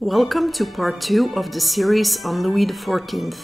Welcome to part 2 of the series on Louis XIV.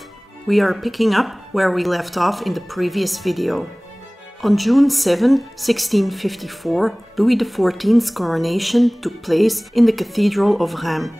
We are picking up where we left off in the previous video. On June 7, 1654, Louis XIV's coronation took place in the Cathedral of Reims.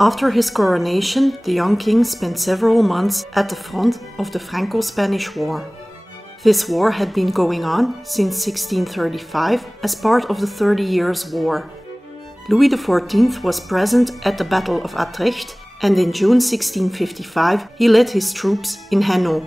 After his coronation, the young king spent several months at the front of the Franco Spanish War. This war had been going on since 1635 as part of the Thirty Years' War. Louis XIV was present at the Battle of Utrecht and in June 1655 he led his troops in Hainaut.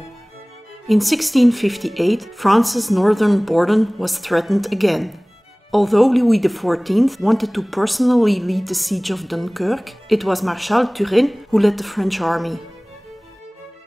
In 1658, France's northern border was threatened again. Although Louis XIV wanted to personally lead the siege of Dunkirk, it was Marshal Turenne who led the French army.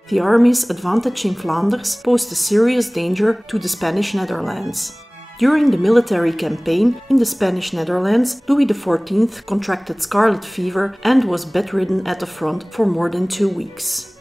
The army's advantage in Flanders posed a serious danger to the Spanish Netherlands. During the military campaign in the Spanish Netherlands, Louis XIV contracted scarlet fever and was bedridden at the front for more than two weeks.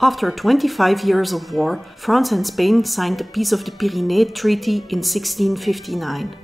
After 25 years of war, France and Spain signed the Peace of the Pyrenees Treaty in 1659.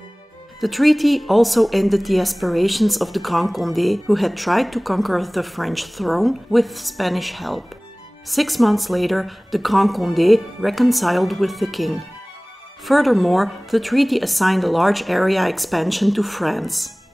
The treaty also ended the aspirations of the Grand Condé, who had tried to conquer the French throne with Spanish help. Six months later, the Grand Condé reconciled with the king. Furthermore, the treaty assigned a large area expansion to France.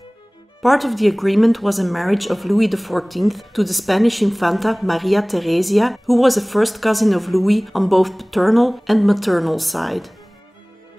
Part of the agreement was a marriage of Louis XIV to the Spanish Infanta Maria Theresia, who was a first cousin of Louis on both paternal and maternal side.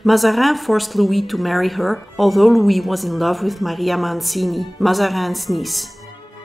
Mazarin forced Louis to marry her, although Louis was in love with Maria Mancini, Mazarin's niece.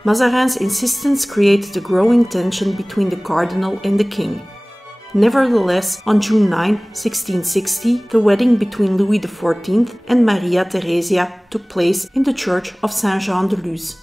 Mazarin's insistence created a growing tension between the cardinal and the king. Nevertheless, on June 9, 1660, the wedding between Louis XIV and Maria Theresia took place in the church of Saint Jean de Luz.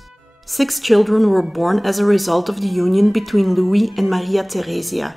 Six children were born as a result of the union between Louis and Maria Theresia.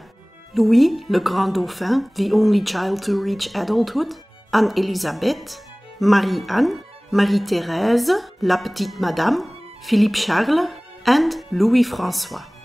Louis, le Grand Dauphin, the only child to reach adulthood, Anne Elisabeth, Marie Anne, Marie Thérèse, la Petite Madame, Philippe Charles, and Louis François.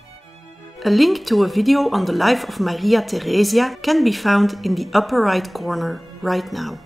A link to a video on the life of Maria Theresia can be found in the upper right corner right now.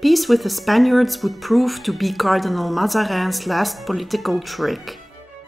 Peace with the Spaniards would prove to be Cardinal Mazarin's last political trick.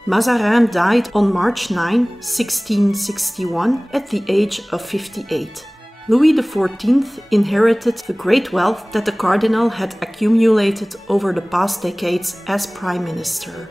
Mazarin died on March 9, 1661, at the age of 58. Louis XIV inherited the great wealth that the cardinal had accumulated over the past decades as prime minister.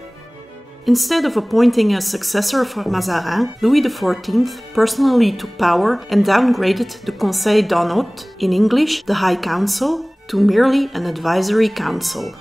Instead of appointing a successor for Mazarin, Louis XIV personally took power and downgraded the Conseil d'en haut, in English, the High Council, to merely an advisory council.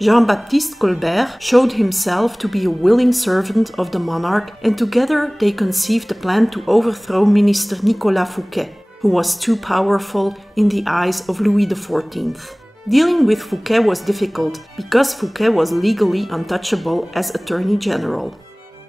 Jean Baptiste Colbert showed himself to be a willing servant of the monarch, and together they conceived a plan to overthrow Minister Nicolas Fouquet, who was too powerful in the eyes of Louis XIV. Dealing with Fouquet was difficult because Fouquet was legally untouchable as Attorney General.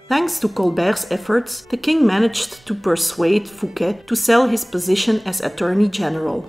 Thanks to Colbert's efforts, the king managed to persuade Fouquet to sell his position as Attorney General.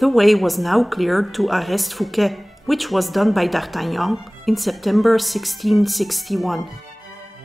The way was now cleared to arrest Fouquet, which was done by D'Artagnan in September 1661.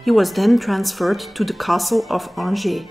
He was then transferred to the castle of Angers.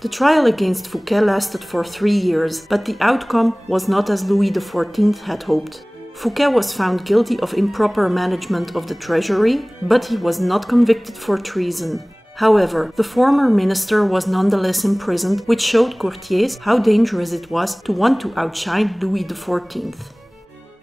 The trial against Fouquet lasted for three years, but the outcome was not as Louis XIV had hoped. Fouquet was found guilty of improper management of the treasury, but he was not convicted for treason. However, the former minister was nonetheless imprisoned, which showed courtiers how dangerous it was to want to outshine Louis XIV.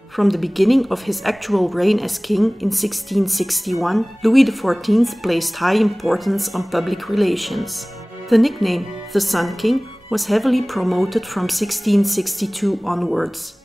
From the beginning of his actual reign as king in 1661, Louis XIV placed high importance on public relations. The nickname the Sun King was heavily promoted from 1662 onwards.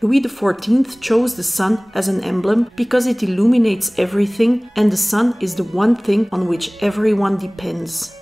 Louis XIV chose the sun as an emblem because it illuminates everything and the sun is the one thing on which everyone depends.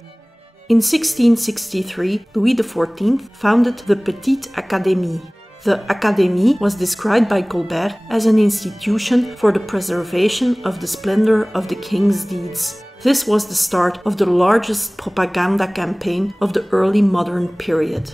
In 1663, Louis XIV founded the Petite Académie. The Académie was described by Colbert as an institution for the preservation of the splendor of the king's deeds. This was the start of the largest propaganda campaign of the early modern period.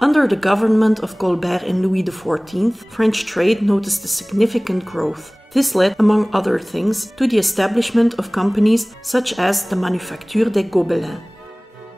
Under the government of Colbert and Louis XIV, French trade noticed a significant growth. This led, among other things, to the establishment of companies such as the Manufacture des Gobelins.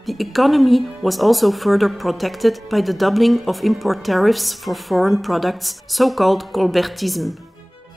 The economy was also further protected by the doubling of import tariffs for foreign products, so called Colbertism.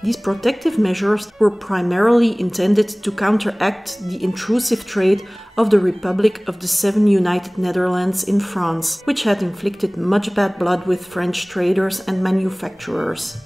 These protective measures were primarily intended to counteract the intrusive trade of the Republic of the Seven United Netherlands in France, which had inflicted much bad blood with French traders and manufacturers.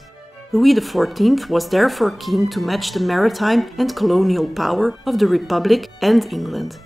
Louis XIV was therefore keen to match the maritime and colonial power of the Republic and England.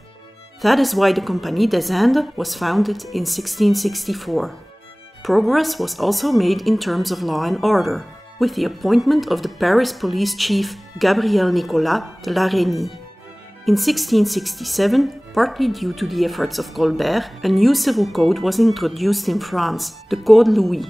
That is why the Compagnie des Indes was founded in 1664. Progress was also made in terms of law and order with the appointment of the Paris police chief Gabriel Nicolas de la Reynie. In 1667, partly due to the efforts of Colbert, a new civil code was introduced in France, the Code Louis.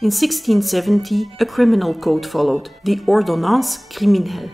In 1670, a criminal code followed, the Ordonnance criminelle.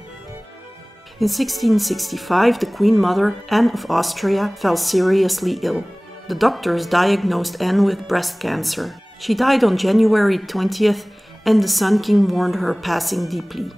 In 1665, the Queen Mother, Anne of Austria, fell seriously ill. The doctors diagnosed Anne with breast cancer. She died on January 20th and the Sun King mourned her passing deeply.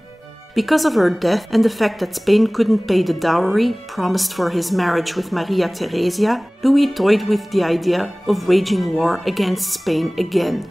Because of her death and the fact that Spain couldn't pay the dowry promised for his marriage with Maria Theresia, Louis toyed with the idea of waging war against Spain again.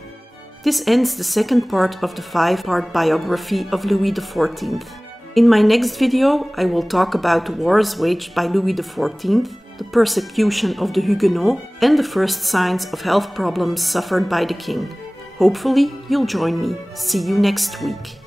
This ends the second part of the five part biography of Louis XIV. In my next video, I will talk about the wars waged by Louis XIV, the persecution of the Huguenots, and the first signs of health problems suffered by the king. Hopefully, you'll join me. See you next week.